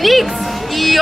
Netflix y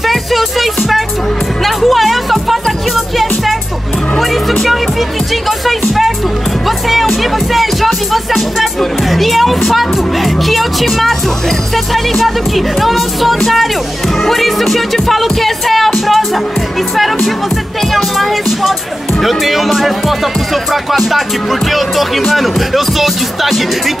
jovem, você é certo. E é um fato que eu te mato. Cê tá ligado que eu não sou otário. Por isso que eu te falo que essa é a prosa. Espero que você tenha uma resposta. Eu tenho uma resposta pro seu fraco ataque Porque eu tô rimando, eu sou o destaque Então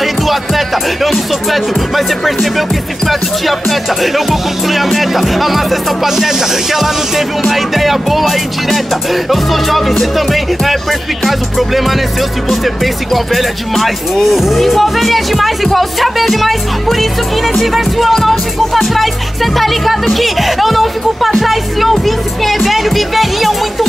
corre do atleta Eu não sou feto, mas você percebeu que esse feto te afeta Eu vou concluir a meta, amassa essa pateta Que ela não teve uma ideia boa e direta Eu sou jovem, você também é perspicaz O problema não é seu se você pensa igual velha demais Igual ver é demais, igual saber demais. Por isso que nesse verso eu não fico pra trás. Cê tá ligado que eu não fico pra trás. Se ouvisse quem é velho, viveriam muito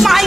mais.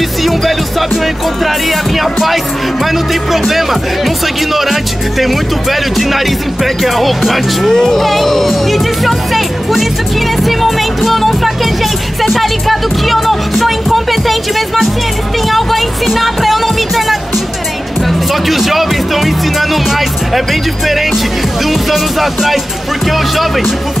Um velho sábio eu encontraria a minha paz Mas não tem problema, não sou ignorante Tem muito velho de nariz em pé que é arrogante Tem, e disso eu sei. Por isso que nesse momento eu não fraquejei. Cê tá ligado que eu não sou incompetente. Mesmo assim, eles têm algo a ensinar pra eu não me tornar diferente. Só que os jovens estão ensinando mais É bem diferente de uns anos atrás Porque o jovem, o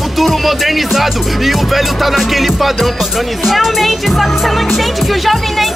futuro modernizado E o velho tá naquele padrão padronizado Realmente, só que você não entende que o jovem não é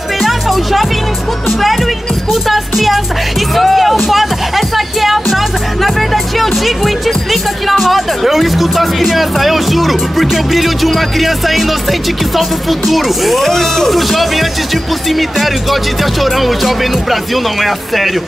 O jovem não escuta o velho e não escuta as crianças. Isso que é o foda, essa aqui é a prosa. Na verdade, eu digo e te explico aqui na roda. Eu escuto as crianças, eu juro Porque o brilho de uma criança inocente que salva o futuro Eu escuto o jovem antes de ir pro cemitério Igual dizia Chorão, o jovem no Brasil não é a sério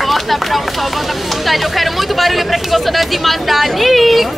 Volta pra um só, volta com vontade. Eu quero muito barulho pra quem gostou das rimas da Nix.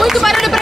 Muito barulho pra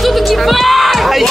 tudo que vai. Aí,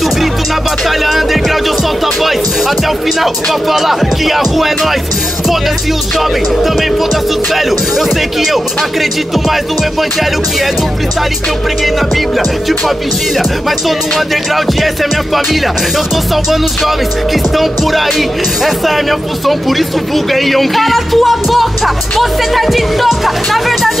muito grito na batalha underground, eu solto a voz até o final pra falar que a rua é nós. Foda-se os jovens, também foda-se os velhos. Eu sei que eu acredito mais no evangelho que é do freestyle que eu preguei na Bíblia, tipo a vigília. Mas tô no underground e essa é minha família. Eu tô salvando os jovens que estão por aí. Essa é minha função, por isso buga aí, Yongi. Cala tua boca, você tá de toca. Na verdade,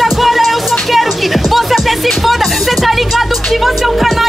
agora eu só quero que você até se foda. Cê tá ligado que você é um canalha.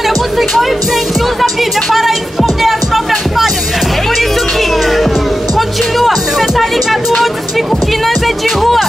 Você corre em frente, usa a Bíblia para esconder as próprias falhas. Por isso que continua. Cê tá ligado, eu te explico que nós é de rua.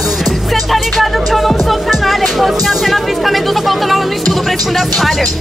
Cê tá ligado que eu não sou canalha. Que eu tenho cena física, medusa colocando ela no escudo pra esconder as falhas.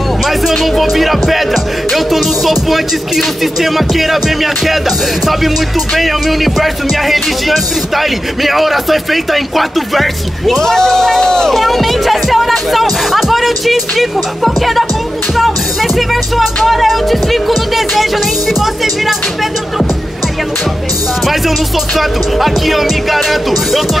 Mas eu não vou virar pedra. Eu tô no topo antes que o sistema queira ver minha queda. Sabe muito bem, é o meu universo. Minha religião é freestyle. Minha oração é feita em quatro versos. Enquanto realmente essa é a oração. Agora eu te explico qual que é da conclusão. Nesse verso agora eu te explico no desejo. Nem se você virasse Pedro, no tropeçar. Mas eu não sou santo, aqui eu me garanto. Eu tô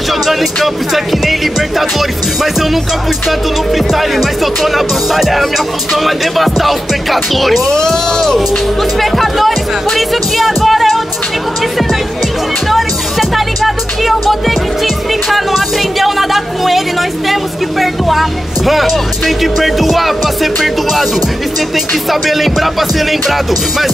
jogando em campo, isso é que nem Libertadores. Mas eu nunca fui santo no freestyle. Mas se eu tô na batalha, a minha função é devastar os pecadores. Os pecadores, por isso que agora eu te explico que você não entende dores. Você tá ligado que eu vou ter que te explicar. Não aprendeu nada com ele, nós temos que perdoar. Hã, tem que perdoar pra ser perdoado. E cê tem que saber lembrar pra ser lembrado. Mas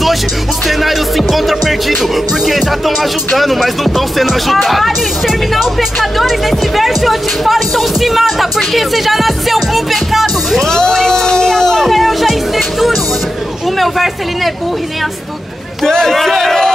hoje o cenário se encontra perdido. Porque já tão ajudando, mas não tão sendo ajudados. Caralho, exterminar os pecadores nesse verso eu te falo, então se mata, porque você já nasceu com o pecado. E por isso que agora eu já estruturo. O meu verso ele não é burro e nem astuto. Terceiro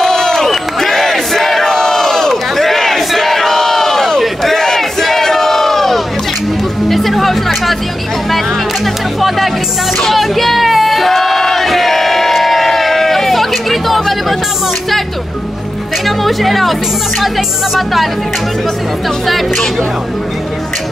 Vamos geral, segunda fase ainda na batalha. Vocês sabem onde vocês estão, certo?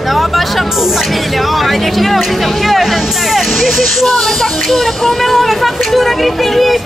Dá uma baixa a mão, família. Ó, a energia é esquerda, certo? E se tu ama essa cultura, como eu amo essa cultura, grita em hip!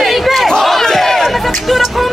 Hip! Ama essa cultura, como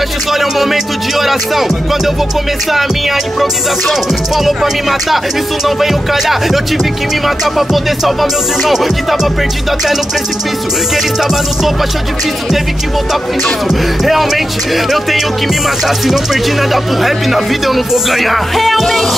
Olhos, é um momento de oração. Quando eu vou começar a minha improvisação, falou pra me matar, isso não veio calhar. Eu tive que me matar pra poder salvar meus irmãos, que tava perdido até no precipício. Que ele estava no topo, achou difícil, teve que voltar pro início. Realmente, eu tenho que me matar. Se não perdi nada pro rap, na vida eu não vou ganhar. Realmente,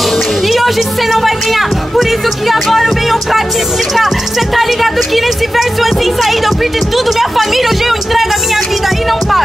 e hoje você não vai ganhar Por isso que agora eu venho pra te explicar Cê tá ligado que nesse verso sem saída Eu perdi tudo, minha família, hoje eu entrego a minha vida e não paro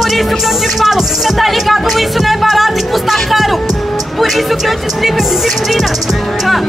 Por isso que eu te falo, cê tá ligado, isso não é barato e custa caro Por isso que eu te explico a disciplina Ah,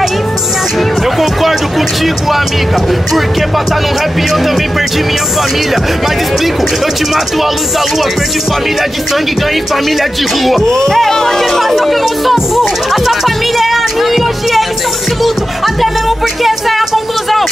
É isso, minha rima Eu concordo contigo, amiga. Porque pra tá no rap eu também perdi minha família. Mas explico, eu te mato à luz da lua. Perdi família de sangue, ganhei família de rua. É, eu te faço que eu não sou burro A sua família é a minha e hoje eles estão de luto Até mesmo porque essa é a conclusão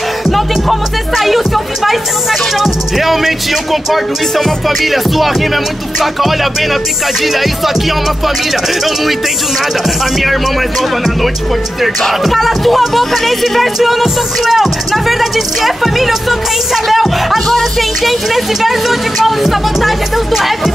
Como você sair, o seu ser no caixão Realmente eu concordo, isso é uma família. Sua rima é muito fraca, olha bem na picadilha. Isso aqui é uma família, eu não entendo nada. A minha irmã mais nova na noite foi desertada. Cala tua boca nesse verso, eu não sou cruel. Na verdade, se é família, eu sou crente a Léo. Agora você entende nesse verso, eu te falo de sabotagem. É Deus do rap,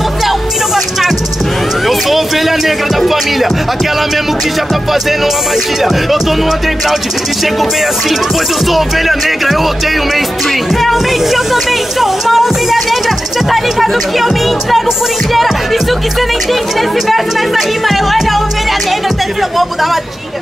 negra da família, aquela mesmo que já tá fazendo uma matilha. Eu tô no underground e chego bem assim, pois eu sou ovelha negra, eu odeio mainstream. Realmente eu também sou uma ovelha negra. Cê tá ligado que eu me entrego por inteira. Isso que cê não entende nesse verso, nessa rima. Eu era a ovelha negra, até seu bobo da matilha.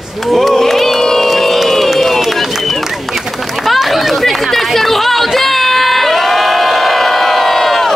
Barulho pra esse terceiro round!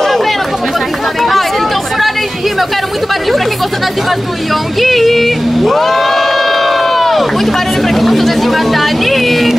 Tá vendo como vocês sabem mais? Então, por ordem de rima, eu quero muito barulho pra quem gostou das rimas do Yonggi! Muito barulho pra quem gostou das rimas da Ni!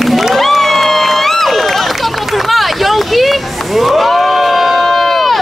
Vamos só confirmar?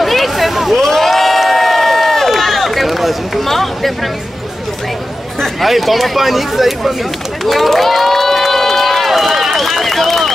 Ni, seu irmão! Cara, deu- Irmão, deu pra mim. Aí, palma pra Nix aí, família. Arrasou!